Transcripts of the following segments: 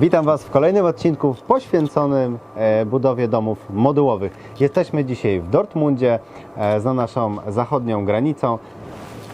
Witam Was w kolejnym odcinku poświęconym e, budowie domów modułowych. Jesteśmy dzisiaj w Dortmundzie, e, za naszą zachodnią granicą.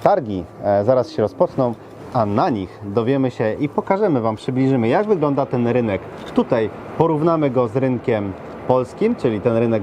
Targi e, zaraz się rozpoczną, a na nich dowiemy się i pokażemy Wam, przybliżymy, jak wygląda ten rynek. Tutaj porównamy go z rynkiem polskim, czyli ten rynek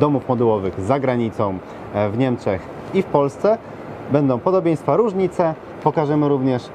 domów modułowych za granicą w Niemczech i w Polsce. Będą podobieństwa, różnice. Pokażemy również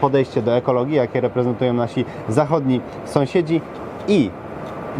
podejście do ekologii, jakie reprezentują nasi zachodni sąsiedzi i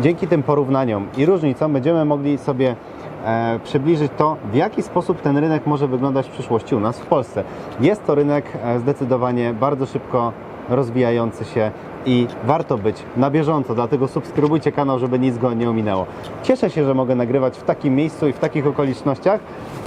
dzięki tym porównaniom i różnicom będziemy mogli sobie e, przybliżyć to, w jaki sposób ten rynek może wyglądać w przyszłości u nas w Polsce. Jest to rynek e, zdecydowanie bardzo szybko rozwijający się i warto być na bieżąco, dlatego subskrybujcie kanał, żeby nic go nie ominęło. Cieszę się, że mogę nagrywać w takim miejscu i w takich okolicznościach.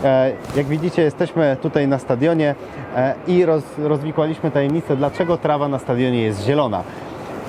E, Jak widzicie, jesteśmy tutaj na stadionie e, i roz, rozwikłaliśmy tajemnicę, dlaczego trawa na stadionie jest zielona.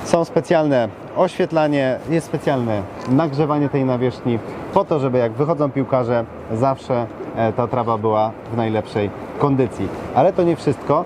Są specjalne oświetlanie, jest specjalne nagrzewanie tej nawierzchni po to, żeby jak wychodzą piłkarze, zawsze e, ta trawa była w najlepszej kondycji. Ale to nie wszystko.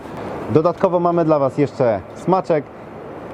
Dodatkowo mamy dla Was jeszcze smaczek.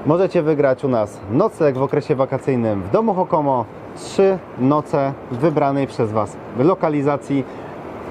Możecie wygrać u nas nocleg w okresie wakacyjnym w domu Hokomo. Trzy noce wybranej przez Was lokalizacji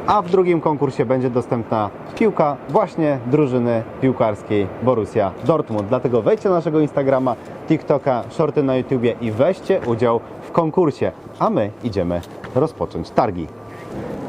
a w drugim konkursie będzie dostępna piłka właśnie drużyny piłkarskiej Borussia Dortmund. Dlatego wejdźcie na naszego Instagrama, TikToka, shorty na YouTubie i weźcie udział w konkursie. A my idziemy rozpocząć targi.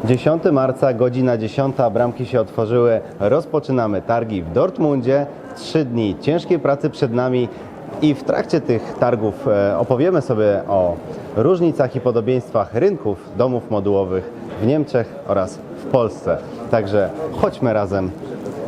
10 marca, godzina 10, bramki się otworzyły. Rozpoczynamy targi w Dortmundzie. Trzy dni ciężkiej pracy przed nami i w trakcie tych targów e, opowiemy sobie o różnicach i podobieństwach rynków domów modułowych w Niemczech oraz w Polsce. Także chodźmy razem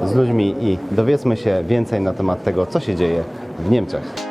z ludźmi i dowiedzmy się więcej na temat tego, co się dzieje w Niemczech.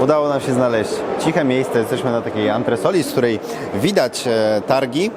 Udało nam się znaleźć ciche miejsce. Jesteśmy na takiej antresoli, z której widać e, targi.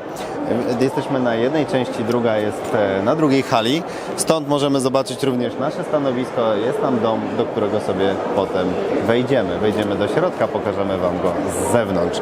E, Jesteśmy na jednej części, druga jest e, na drugiej hali. Stąd możemy zobaczyć również nasze stanowisko. Jest tam dom, do którego sobie potem wejdziemy. Wejdziemy do środka, pokażemy Wam go z zewnątrz.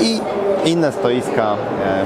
I inne stoiska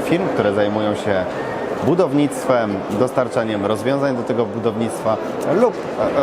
firm, które zajmują się budownictwem, dostarczaniem rozwiązań do tego budownictwa lub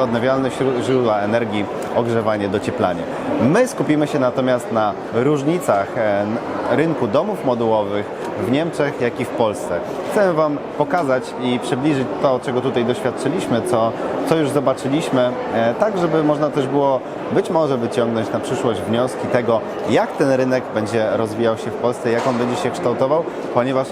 odnawialne źró- źródła energii, ogrzewanie, docieplanie. My skupimy się natomiast na różnicach e, rynku domów modułowych w Niemczech, jak i w Polsce. Chcemy Wam pokazać i przybliżyć to, czego tutaj doświadczyliśmy, co, co już zobaczyliśmy, e, tak żeby można też było być może wyciągnąć na przyszłość wnioski tego, jak ten rynek będzie rozwijał się w Polsce, jak on będzie się kształtował, ponieważ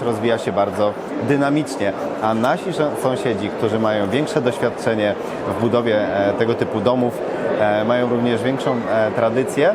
rozwija się bardzo dynamicznie, a nasi sąsiedzi, którzy mają większe doświadczenie w budowie e, tego typu domów, e, mają również większą tradycję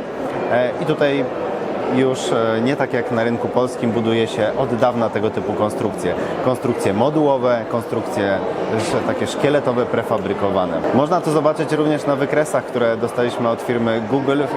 i tutaj już e, nie tak jak na rynku polskim buduje się od dawna tego typu konstrukcje. Konstrukcje modułowe, konstrukcje takie szkieletowe, prefabrykowane. Można to zobaczyć również na wykresach, które dostaliśmy od firmy Google, e,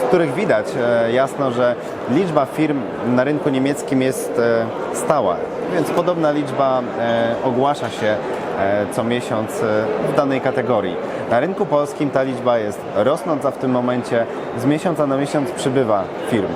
w których widać e, jasno, że liczba firm na rynku niemieckim jest e, stała. Więc podobna liczba e, ogłasza się e, co miesiąc e, w danej kategorii. Na rynku polskim ta liczba jest rosnąca w tym momencie. Z miesiąca na miesiąc przybywa firm.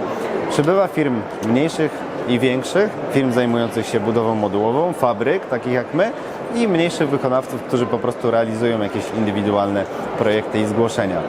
Przybywa firm mniejszych i większych, firm zajmujących się budową modułową, fabryk, takich jak my, i mniejszych wykonawców, którzy po prostu realizują jakieś indywidualne projekty i zgłoszenia.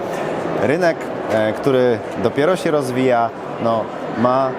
Rynek, e, który dopiero się rozwija, no, ma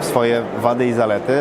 e, swoje wady i zalety.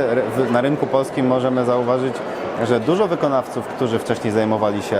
Na rynku polskim możemy zauważyć, że dużo wykonawców, którzy wcześniej zajmowali się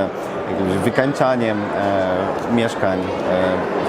jakimś wykańczaniem e, mieszkań e,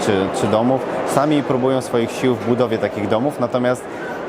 czy, czy domów, sami próbują swoich sił w budowie takich domów, natomiast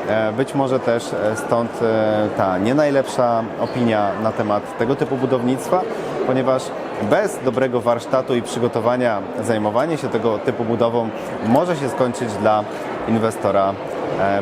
e, być może też e, stąd e, ta nie najlepsza opinia na temat tego typu budownictwa, ponieważ bez dobrego warsztatu i przygotowania zajmowanie się tego typu budową może się skończyć dla inwestora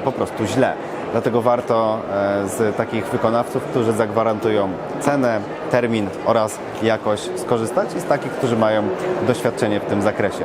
po prostu źle. Dlatego warto e, z takich wykonawców, którzy zagwarantują cenę, termin oraz jakość skorzystać i z takich, którzy mają doświadczenie w tym zakresie.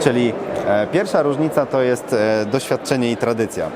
Czyli e, pierwsza różnica to jest e, doświadczenie i tradycja.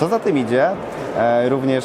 Co za tym idzie, również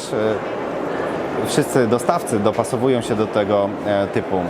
wszyscy dostawcy dopasowują się do tego typu,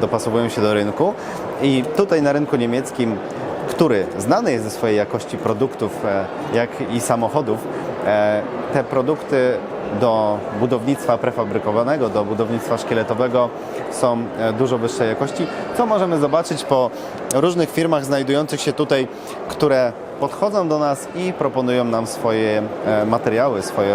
dopasowują się do rynku i tutaj na rynku niemieckim, który znany jest ze swojej jakości produktów, e, jak i samochodów, e, te produkty do budownictwa prefabrykowanego, do budownictwa szkieletowego są e, dużo wyższej jakości, co możemy zobaczyć po różnych firmach znajdujących się tutaj, które podchodzą do nas i proponują nam swoje materiały, swoje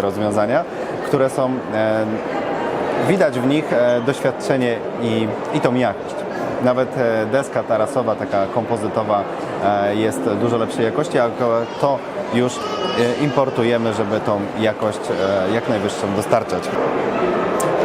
rozwiązania, które są widać w nich doświadczenie i, i tą jakość. Nawet deska tarasowa, taka kompozytowa jest dużo lepszej jakości, a to już e, importujemy, żeby tą jakość e, jak najwyższą dostarczać.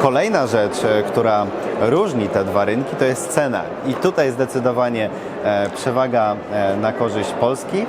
Kolejna rzecz, e, która różni te dwa rynki, to jest cena. I tutaj zdecydowanie e, przewaga e, na korzyść Polski.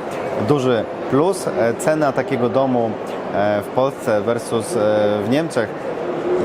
Duży plus. E, Cena takiego domu e, w Polsce versus e, w Niemczech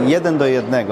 1 do 1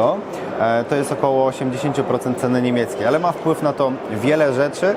to jest około 80% ceny niemieckiej, ale ma wpływ na to wiele rzeczy, e,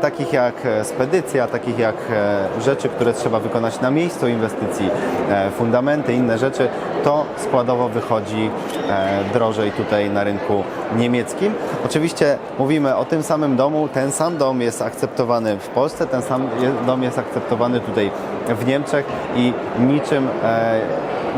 takich jak e, spedycja, takich jak e, rzeczy, które trzeba wykonać na miejscu inwestycji, e, fundamenty, inne rzeczy. To składowo wychodzi e, drożej tutaj na rynku niemieckim. Oczywiście mówimy o tym samym domu, ten sam dom jest akceptowany w Polsce, ten sam dom jest akceptowany tutaj w Niemczech i niczym e,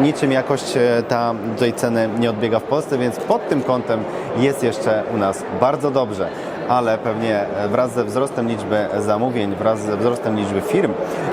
niczym jakość e, ta tutaj ceny nie odbiega w Polsce, więc pod tym kątem jest jeszcze u nas bardzo dobrze. Ale pewnie e, wraz ze wzrostem liczby zamówień, wraz ze wzrostem liczby firm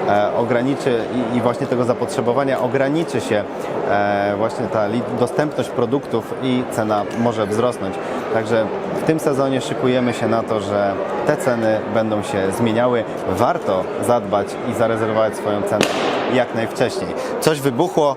e, ograniczy i, właśnie tego zapotrzebowania ograniczy się e, właśnie ta dostępność produktów i cena może wzrosnąć. Także w tym sezonie szykujemy się na to, że te ceny będą się zmieniały. Warto zadbać i zarezerwować swoją cenę jak najwcześniej. Coś wybuchło,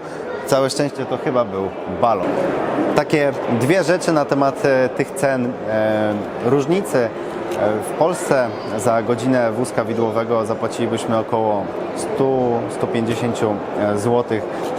całe szczęście to chyba był balon. Takie dwie rzeczy na temat e, tych cen. E, różnicy e, w Polsce za godzinę wózka widłowego zapłacilibyśmy około 100-150 zł.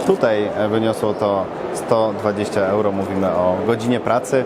Tutaj wyniosło to 120 euro, mówimy o godzinie pracy.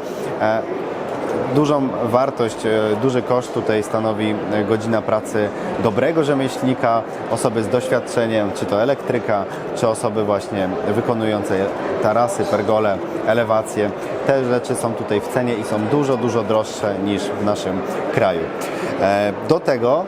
Dużą wartość, e, duży koszt tutaj stanowi e, godzina pracy dobrego rzemieślnika, osoby z doświadczeniem, czy to elektryka, czy osoby właśnie wykonujące tarasy, pergole, elewacje. Te rzeczy są tutaj w cenie i są dużo, dużo droższe niż w naszym kraju. E, Do tego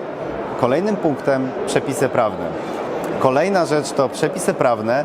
kolejnym punktem przepisy prawne. Kolejna rzecz to przepisy prawne.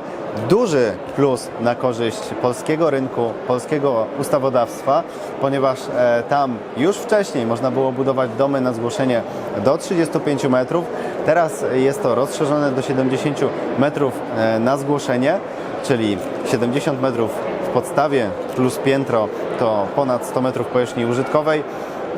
Duży plus na korzyść polskiego rynku, polskiego ustawodawstwa, ponieważ e, tam już wcześniej można było budować domy na zgłoszenie do 35 metrów. Teraz jest to rozszerzone do 70 metrów e, na zgłoszenie, czyli 70 metrów w podstawie plus piętro to ponad 100 metrów powierzchni użytkowej.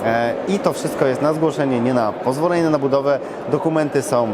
E, I to wszystko jest na zgłoszenie, nie na pozwolenie na budowę. Dokumenty są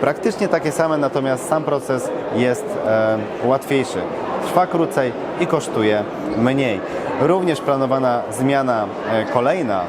praktycznie takie same, natomiast sam proces jest e, łatwiejszy. Trwa krócej i kosztuje mniej. Również planowana zmiana e, kolejna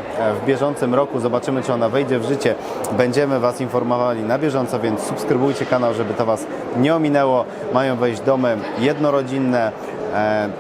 w bieżącym roku. Zobaczymy, czy ona wejdzie w życie. Będziemy Was informowali na bieżąco, więc subskrybujcie kanał, żeby to Was nie ominęło. Mają wejść domy jednorodzinne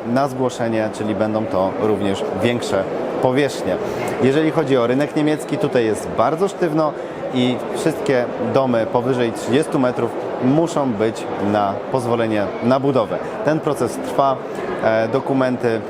na zgłoszenie, czyli będą to również większe powierzchnie. Jeżeli chodzi o rynek niemiecki, tutaj jest bardzo sztywno i wszystkie domy powyżej 30 metrów muszą być na pozwolenie na budowę. Ten proces trwa, e, dokumenty,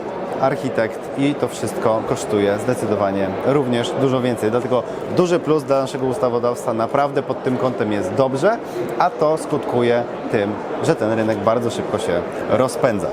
architekt i to wszystko kosztuje zdecydowanie również dużo więcej. Dlatego duży plus dla naszego ustawodawstwa naprawdę pod tym kątem jest dobrze, a to skutkuje tym, że ten rynek bardzo szybko się rozpędza.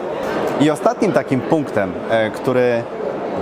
I ostatnim takim punktem, e, który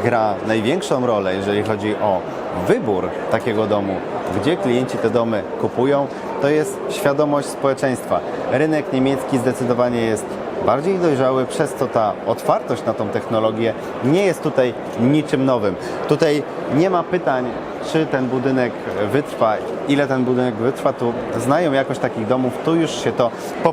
gra największą rolę, jeżeli chodzi o wybór takiego domu, gdzie klienci te domy kupują, to jest świadomość społeczeństwa. Rynek niemiecki zdecydowanie jest bardziej dojrzały, przez co ta otwartość na tą technologię nie jest tutaj niczym nowym. Tutaj nie ma pytań, czy ten budynek wytrwa, ile ten budynek wytrwa, tu znają jakość takich domów, tu już się to po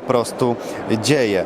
prostu dzieje.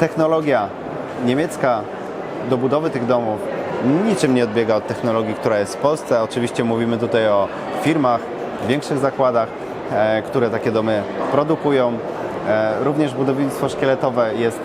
Technologia niemiecka do budowy tych domów niczym nie odbiega od technologii, która jest w Polsce. Oczywiście mówimy tutaj o firmach, większych zakładach, e, które takie domy produkują. E, również budownictwo szkieletowe jest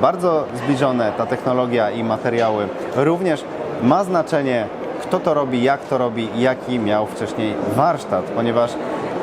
bardzo zbliżone, ta technologia i materiały. Również ma znaczenie, kto to robi, jak to robi, jaki miał wcześniej warsztat, ponieważ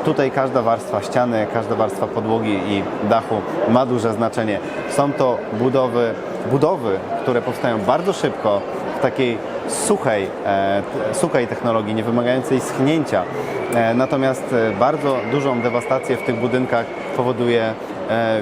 Tutaj każda warstwa ściany, każda warstwa podłogi i dachu ma duże znaczenie. Są to budowy, budowy które powstają bardzo szybko takiej suchej, e, suchej technologii, nie wymagającej schnięcia. E, natomiast e, bardzo dużą dewastację w tych budynkach powoduje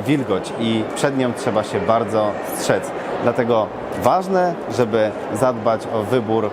wilgoć i przed nią trzeba się bardzo strzec. Dlatego ważne, żeby zadbać o wybór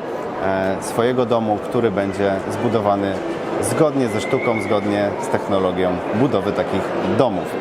swojego domu, który będzie zbudowany zgodnie ze sztuką, zgodnie z technologią budowy takich domów.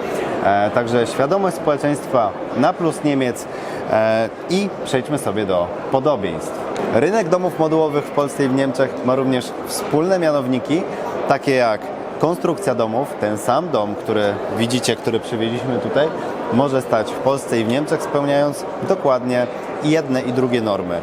E, Także świadomość społeczeństwa na plus Niemiec e, i przejdźmy sobie do podobieństw. Rynek domów modułowych w Polsce i w Niemczech ma również wspólne mianowniki, takie jak konstrukcja domów. Ten sam dom, który widzicie, który przywieźliśmy tutaj, może stać w Polsce i w Niemczech, spełniając dokładnie jedne i drugie normy.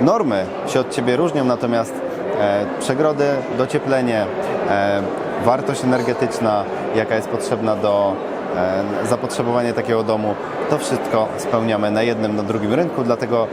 Normy się od Ciebie różnią, natomiast e, przegrody, docieplenie, e, wartość energetyczna, jaka jest potrzebna do e, zapotrzebowania takiego domu, to wszystko spełniamy na jednym, na drugim rynku, dlatego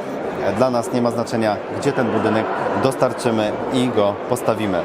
e, dla nas nie ma znaczenia, gdzie ten budynek dostarczymy i go postawimy.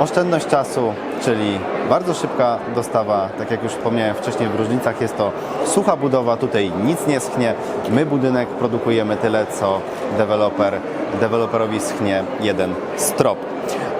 Oszczędność czasu, czyli bardzo szybka dostawa, tak jak już wspomniałem wcześniej w różnicach, jest to sucha budowa, tutaj nic nie schnie. My budynek produkujemy tyle, co deweloper, deweloperowi schnie jeden strop.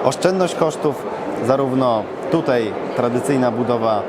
Oszczędność kosztów, zarówno tutaj tradycyjna budowa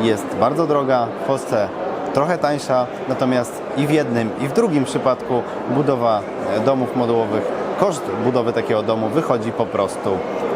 jest bardzo droga, w Polsce trochę tańsza, natomiast i w jednym, i w drugim przypadku budowa e, domów modułowych, koszt budowy takiego domu wychodzi po prostu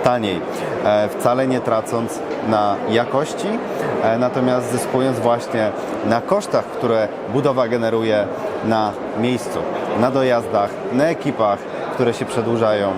taniej, e, wcale nie tracąc na jakości, e, natomiast zyskując właśnie na kosztach, które budowa generuje na miejscu, na dojazdach, na ekipach, które się przedłużają.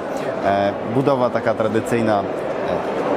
E, Budowa taka tradycyjna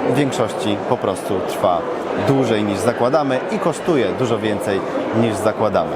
w większości po prostu trwa dłużej niż zakładamy i kosztuje dużo więcej niż zakładamy.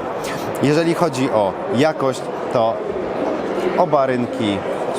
Jeżeli chodzi o jakość, to oba rynki,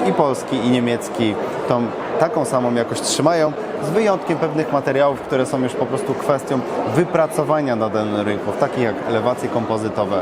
i polski, i niemiecki, tą taką samą jakość trzymają, z wyjątkiem pewnych materiałów, które są już po prostu kwestią wypracowania na danym rynku, takich jak elewacje kompozytowe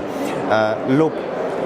e, lub,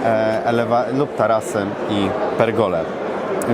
e, elewa- lub tarasy i pergole,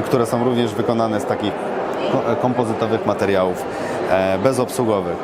które są również wykonane z takich ko- kompozytowych materiałów e, bezobsługowych.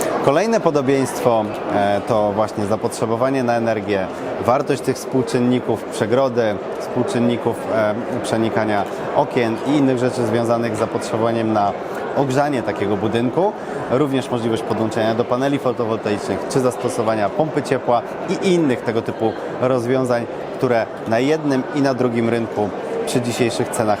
Kolejne podobieństwo e, to właśnie zapotrzebowanie na energię, wartość tych współczynników przegrody, współczynników e, przenikania okien i innych rzeczy związanych z zapotrzebowaniem na ogrzanie takiego budynku, również możliwość podłączenia do paneli fotowoltaicznych czy zastosowania pompy ciepła i innych tego typu rozwiązań, które na jednym i na drugim rynku przy dzisiejszych cenach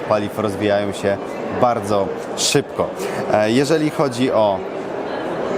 paliw rozwijają się bardzo szybko. E, Jeżeli chodzi o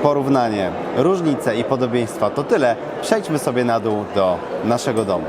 porównanie, różnice i podobieństwa, to tyle. Przejdźmy sobie na dół do naszego domu.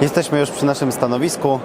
Jesteśmy już przy naszym stanowisku.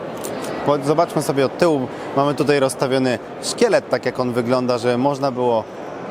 Zobaczmy sobie od tyłu. Mamy tutaj rozstawiony szkielet, tak jak on wygląda, że można było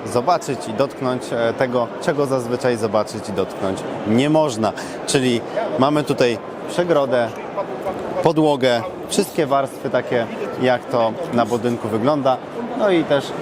zobaczyć i dotknąć e, tego, czego zazwyczaj zobaczyć i dotknąć nie można. Czyli mamy tutaj przegrodę, podłogę, wszystkie warstwy takie, jak to na budynku wygląda. No i też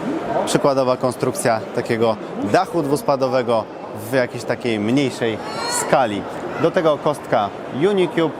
przykładowa konstrukcja takiego dachu dwuspadowego w jakiejś takiej mniejszej skali. Do tego kostka Unicube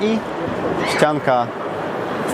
i ścianka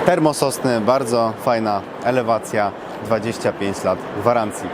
termososny, bardzo fajna elewacja, 25 lat gwarancji.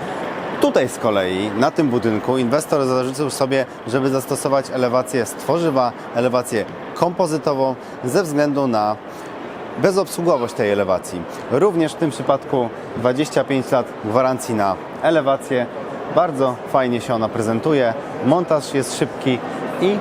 Tutaj z kolei, na tym budynku, inwestor zażyczył sobie, żeby zastosować elewację z tworzywa, elewację kompozytową ze względu na bezobsługowość tej elewacji. Również w tym przypadku 25 lat gwarancji na elewację. Bardzo fajnie się ona prezentuje. Montaż jest szybki i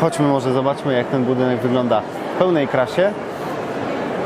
chodźmy może zobaczmy jak ten budynek wygląda w pełnej krasie.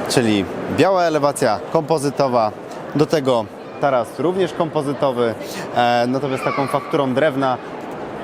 Czyli biała elewacja kompozytowa, do tego taras również kompozytowy, e, natomiast taką fakturą drewna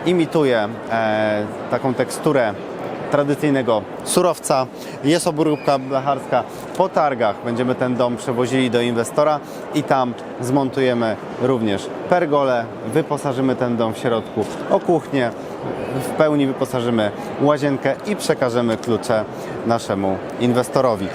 imituje e, taką teksturę tradycyjnego surowca. Jest obróbka blacharska. Po targach będziemy ten dom przewozili do inwestora i tam zmontujemy również pergolę, wyposażymy ten dom w środku o kuchnię, w pełni wyposażymy łazienkę i przekażemy klucze naszemu inwestorowi.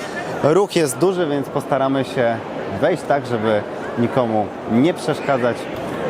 Ruch jest duży, więc postaramy się wejść tak, żeby nikomu nie przeszkadzać,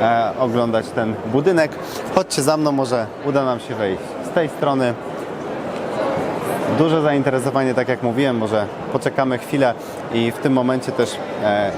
e, oglądać ten budynek. Chodźcie za mną, może uda nam się wejść z tej strony. Duże zainteresowanie, tak jak mówiłem, może poczekamy chwilę i w tym momencie też e,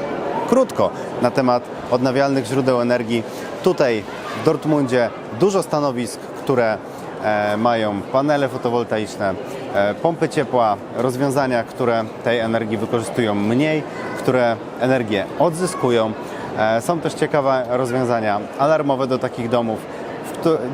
krótko na temat odnawialnych źródeł energii. Tutaj w Dortmundzie dużo stanowisk, które e, mają panele fotowoltaiczne, e, pompy ciepła, rozwiązania, które tej energii wykorzystują mniej, które energię odzyskują. E, Są też ciekawe rozwiązania alarmowe do takich domów,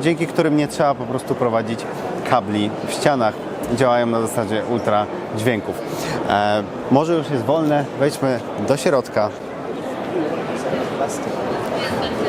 dzięki którym nie trzeba po prostu prowadzić kabli w ścianach. Działają na zasadzie ultra dźwięków. E, Może już jest wolne, wejdźmy do środka.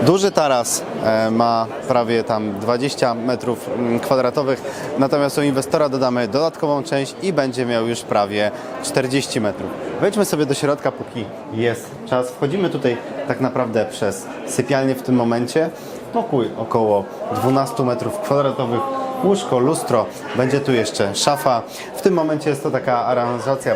Duży taras e, ma prawie tam 20 metrów mm, kwadratowych, natomiast u inwestora dodamy dodatkową część i będzie miał już prawie 40 metrów. Wejdźmy sobie do środka, póki jest czas. Wchodzimy tutaj tak naprawdę przez sypialnię w tym momencie. Pokój około 12 metrów kwadratowych, łóżko, lustro, będzie tu jeszcze szafa. W tym momencie jest to taka aranżacja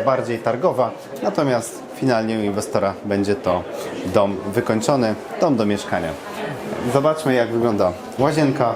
bardziej targowa, natomiast finalnie u inwestora będzie to dom wykończony, dom do mieszkania. Zobaczmy jak wygląda łazienka.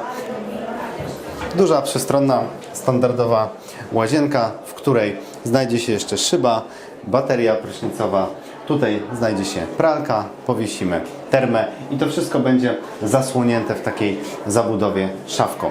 Duża, przestronna, standardowa łazienka, w której znajdzie się jeszcze szyba, bateria prysznicowa. Tutaj znajdzie się pralka, powiesimy termę i to wszystko będzie zasłonięte w takiej zabudowie szafką.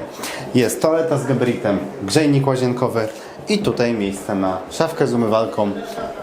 Jest toaleta z gabaritem, grzejnik łazienkowy i tutaj miejsce na szafkę z umywalką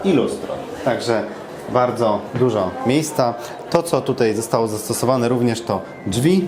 i lustro. Także bardzo dużo miejsca. To, co tutaj zostało zastosowane również to drzwi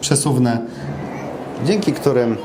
przesuwne, dzięki którym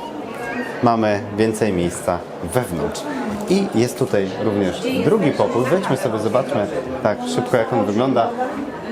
mamy więcej miejsca wewnątrz. I jest tutaj również drugi pokój. Wejdźmy sobie, zobaczmy tak szybko jak on wygląda.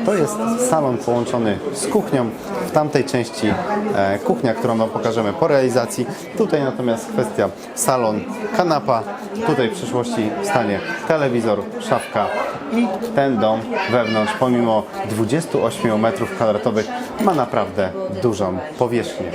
To jest salon połączony z kuchnią. W tamtej części e, kuchnia, którą Wam pokażemy po realizacji. Tutaj natomiast kwestia salon, kanapa. Tutaj w przyszłości stanie telewizor, szafka i ten dom wewnątrz, pomimo 28 metrów kwadratowych, ma naprawdę dużą powierzchnię.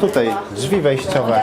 Tutaj drzwi wejściowe.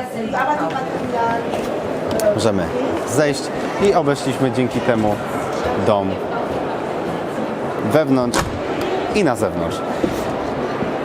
Możemy zejść i obeszliśmy dzięki temu dom wewnątrz i na zewnątrz.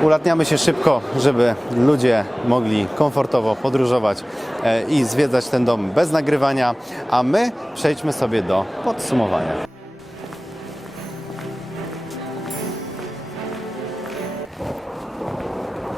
Ulatniamy się szybko, żeby ludzie mogli komfortowo podróżować e, i zwiedzać ten dom bez nagrywania, a my przejdźmy sobie do podsumowania.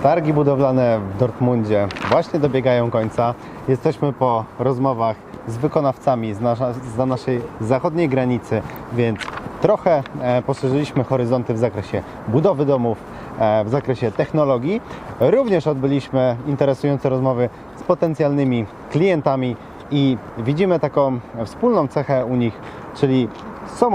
Targi budowlane w Dortmundzie właśnie dobiegają końca. Jesteśmy po rozmowach z wykonawcami z, nasza, z naszej zachodniej granicy, więc trochę e, poszerzyliśmy horyzonty w zakresie budowy domów, e, w zakresie technologii. Również odbyliśmy interesujące rozmowy z potencjalnymi klientami i widzimy taką wspólną cechę u nich, czyli są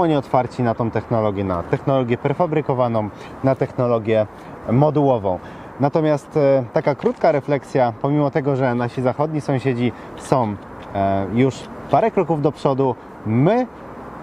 oni otwarci na tą technologię, na technologię prefabrykowaną, na technologię modułową. Natomiast e, taka krótka refleksja, pomimo tego, że nasi zachodni sąsiedzi są e, już parę kroków do przodu, my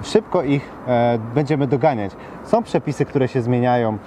szybko ich e, będziemy doganiać. Są przepisy, które się zmieniają.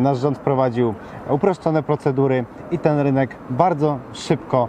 Nasz rząd wprowadził uproszczone procedury i ten rynek bardzo szybko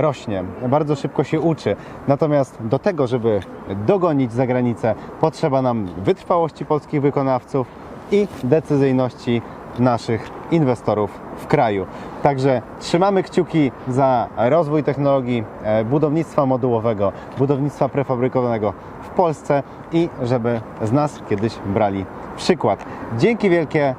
rośnie, bardzo szybko się uczy. Natomiast do tego, żeby dogonić za granicę, potrzeba nam wytrwałości polskich wykonawców i decyzyjności naszych inwestorów w kraju. Także trzymamy kciuki za rozwój technologii e, budownictwa modułowego, budownictwa prefabrykowanego w Polsce i żeby z nas kiedyś brali przykład. Dzięki wielkie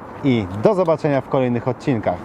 i do zobaczenia w kolejnych odcinkach.